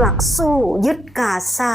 หลักสู้ยึดกาซา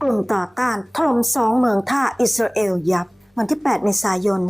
กลุ่มต่อต้านถล่มสองเมืองท่าอิสราเอลยับ วันที่ 8 เมษายน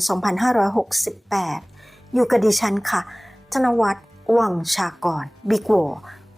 2568 อยู่กับดิฉันค่ะ ธนวัฒน์วังชากร บิ๊กว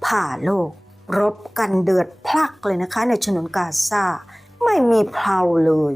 ผ่าโลก รบกันเดือดพลักเลยนะคะในฉนวนกาซา ไม่มีเพลาเลย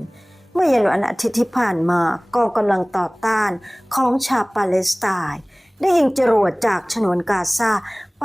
เมื่อเย็นวันอาทิตย์ที่ผ่านมากองกำลังต่อต้านของชาวปาเลสไตน์ได้ยิงจรวดจากฉนวนกาซา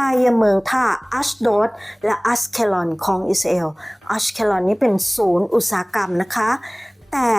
ไปยังเมืองท่าอัชโดดและอัสเคลอนของอิสราเอล อัชเคลอนนี้เป็นศูนย์อุตสาหกรรมนะคะ แต่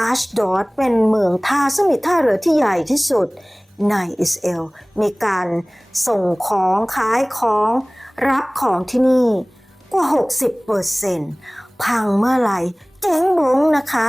อัชโดดเป็นเมืองท่าซึ่งมีท่าเรือที่ใหญ่ที่สุดในอิสราเอล มีการส่งของขายของรับของที่นี่กว่า 60%พังเมื่อไหร่เจ๊งบงนะคะ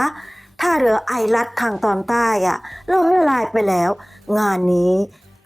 ท่าเรือไอรัดทางตอนใต้อะล่มละลายไปแล้ว งานนี้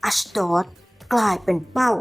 อัชดอด กลายเป็นเป้า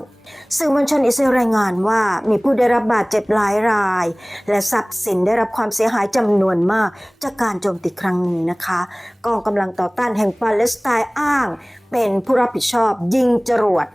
สื่อมวลชนอิสราเอลรายงานว่ามีผู้ได้รับบาดเจ็บหลายราย และทรัพย์สินได้รับความเสียหายจำนวนมาก จากการโจมตีครั้งนี้นะคะกองกำลังต่อต้านแห่งปาเลสไตน์อ้าง เป็นผู้รับผิดชอบยิงจรวด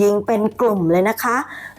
ยิงเป็นกลุ่มเลยนะคะ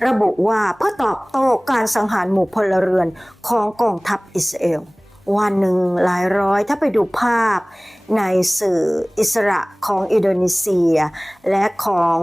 ระบุว่าเพื่อตอบโต้การสังหารหมู่พลเรือนของกองทัพอิสราเอล วันหนึ่งหลายร้อยถ้าไปดูภาพในสื่ออิสระของอินโดนีเซีย และของ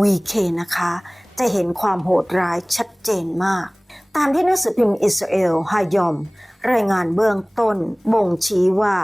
วีเคนะคะ จะเห็นความโหดร้ายชัดเจนมาก ตามที่หนังสือพิมพ์อิสราเอลฮายอม รายงานเบื้องต้นบ่งชี้ว่า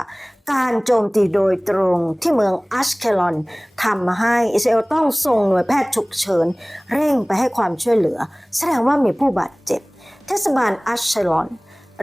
การโจมตีโดยตรงที่เมืองอัชเคลอนทำให้อิสราเอลต้องส่งหน่วยแพทย์ฉุกเฉิน เร่งไปให้ความช่วยเหลือ แสดงว่ามีผู้บาดเจ็บ เทศบาลอัชเคลอน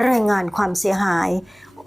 รายงานความเสียหาย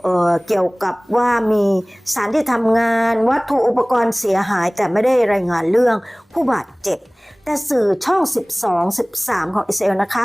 เเกี่ยวกับว่ามีสารที่ทำงาน วัตถุอุปกรณ์เสียหายแต่ไม่ได้รายงานเรื่องผู้บาดเจ็บ แต่สื่อช่อง 12 13 ของอิสราเอลนะคะ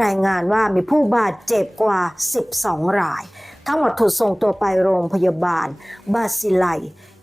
รายงานว่ามีผู้บาดเจ็บกว่า 12 ราย ทั้งหมดถูกส่งตัวไปโรงพยาบาล บาซิไล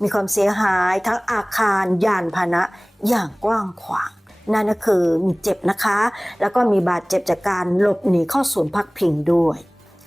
มีความเสียหายทั้งอาคารยานพาหนะอย่างกว้างขวางนั่นก็คือมีเจ็บนะคะ แล้วก็มีบาดเจ็บจากการหลบหนีเข้าศูนย์พักพิงด้วย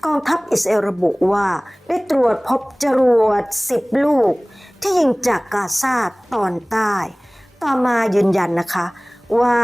กองทัพอิสราเอลระบุว่า ได้ตรวจพบจรวด 10 ลูก ที่ยิงจากกาซาตอนใต้ ต่อมายืนยันนะคะว่า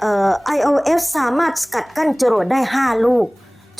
เอ่อ IOF สามารถสกัดกั้นจรวดได้ 5 ลูก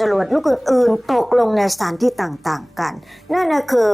จรวดลูกอื่นๆตกลงในสถานที่ต่างๆกัน นั่นคือ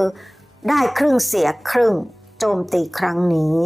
ได้ครึ่งเสียครึ่งโจมตีครั้งนี้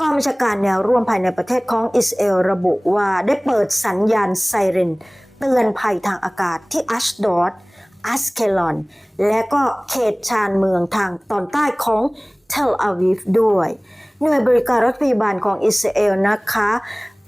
กองบัญชาการแนวร่วมภายในประเทศของอิสราเอลระบุว่าได้เปิดสัญญาณไซเรน เตือนภัยทางอากาศที่อัชดอดอัสเคลอน และก็เขตชานเมืองทางตอนใต้ของเทลอาวีฟด้วย หน่วยบริการรถพยาบาลของอิสราเอลนะคะ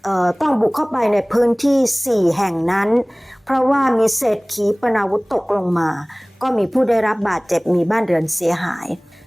เอ่อต้องบุกเข้าไปในพื้นที่ 4 แห่งนั้น เพราะว่ามีเศษขีปนาวุธตกลงมา ก็มีผู้ได้รับบาดเจ็บมีบ้านเรือนเสียหาย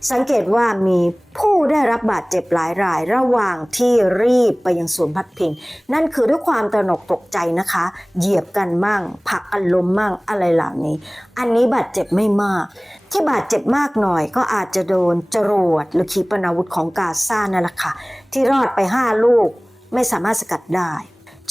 สังเกตว่ามีผู้ได้รับบาดเจ็บหลายราย ระหว่างที่รีบไปยังศูนย์พักพิง นั่นคือด้วยความตระหนกตกใจนะคะ เหยียบกันมั่งผักกันล้มมั่งอะไรเหล่านี้ อันนี้บาดเจ็บไม่มาก ที่บาดเจ็บมากหน่อยก็อาจจะโดนจรวดหรือขีปนาวุธของกาซานั่นแหละค่ะที่รอดไป 5 ลูกไม่สามารถสกัดได้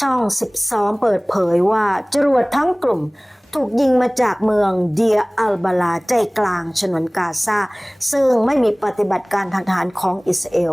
ช่อง 12 เปิดเผยว่าจรวดทั้งกลุ่ม ถูกยิงมาจากเมืองเดียอัลบาลาใจกลางฉนวนกาซาซึ่งไม่มีปฏิบัติการทางทหารของอิสราเอล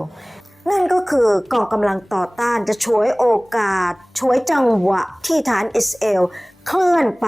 นั่นก็คือกองกำลังต่อต้านจะช่วยโอกาสช่วยจังหวะที่ฐานอิสราเอลเคลื่อนไป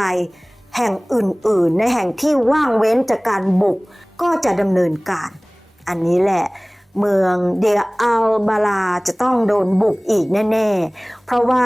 แห่งอื่นๆ ในแห่งที่ว่างเว้นจากการบุกก็จะดำเนินการ อันนี้แหละเมืองเดียอัลบาลาจะต้องโดนบุกอีกแน่ ๆ เพราะว่า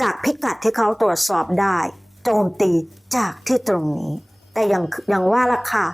จากพิกัดที่เขาตรวจสอบได้ จมตีจากที่ตรงนี้ แต่อย่างอย่างว่าล่ะค่ะ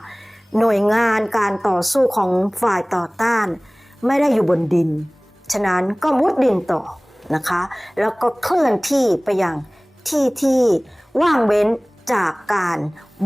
หน่วยงานการต่อสู้ของฝ่ายต่อต้าน ไม่ได้อยู่บนดิน ฉะนั้นก็มุดดินต่อนะคะ แล้วก็เคลื่อนที่ไปยังที่ที่ว่างเว้นจากการ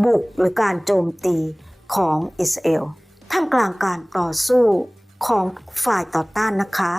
บุกหรือการโจมตีของอิสราเอลท่ามกลางการต่อสู้ของฝ่ายต่อต้านนะคะ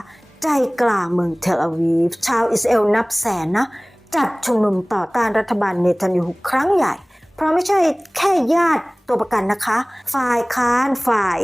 ใจกลางเมืองเทลอาวีฟ ชาวอิสราเอลนับแสนนะ จัดชุมนุมต่อต้านรัฐบาลเนทันยาฮูครั้งใหญ่ เพราะไม่ใช่แค่ญาติตัวประกันนะคะ ฝ่ายค้านฝ่าย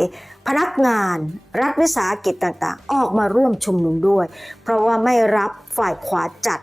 พนักงาน รัฐวิสาหกิจต่างๆ ออกมาร่วมชุมนุมด้วย เพราะว่าไม่รับฝ่ายขวาจัด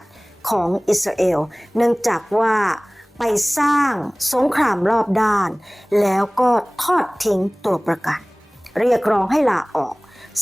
ของอิสราเอล เนื่องจากว่าไปสร้างสงครามรอบด้าน แล้วก็ทอดทิ้งตัวประกัน เรียกร้องให้ลาออก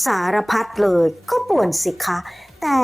สารพัดเลยก็ป่วนสิคะ แต่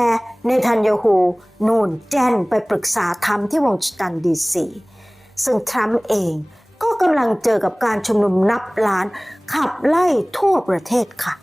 เนทันยาฮูนูนแจ้นไปปรึกษาธรรมที่วอชิงตันดีซีซึ่งทรัมป์เองก็กำลังเจอกับการชุมนุมนับล้านขับไล่ทั่วประเทศค่ะ